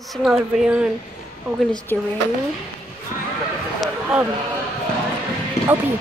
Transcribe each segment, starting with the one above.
This is another video and Logan do right here. Um, LP.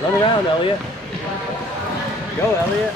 Run around, Elliot. Go, Elliot.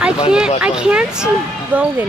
I can't, I can't see Logan.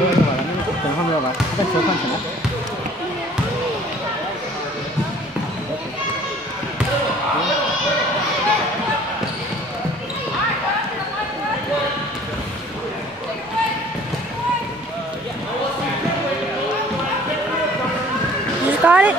Got it.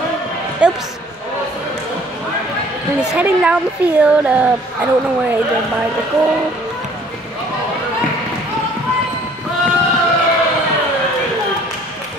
Oops. And he's heading down the field. Uh, I don't know where going by the goal.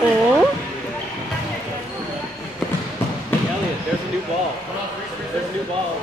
Oh. Elliot, there's a new ball. There's a new ball.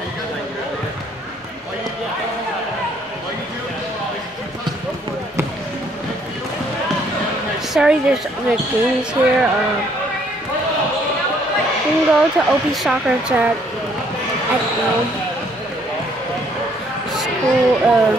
Sorry, there's the games here. Um, you can go to OP Soccer. It's at I don't know school. Uh,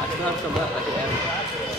I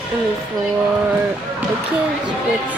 still for the kids, which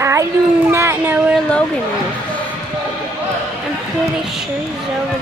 I do not know where Logan is. I'm pretty sure he's over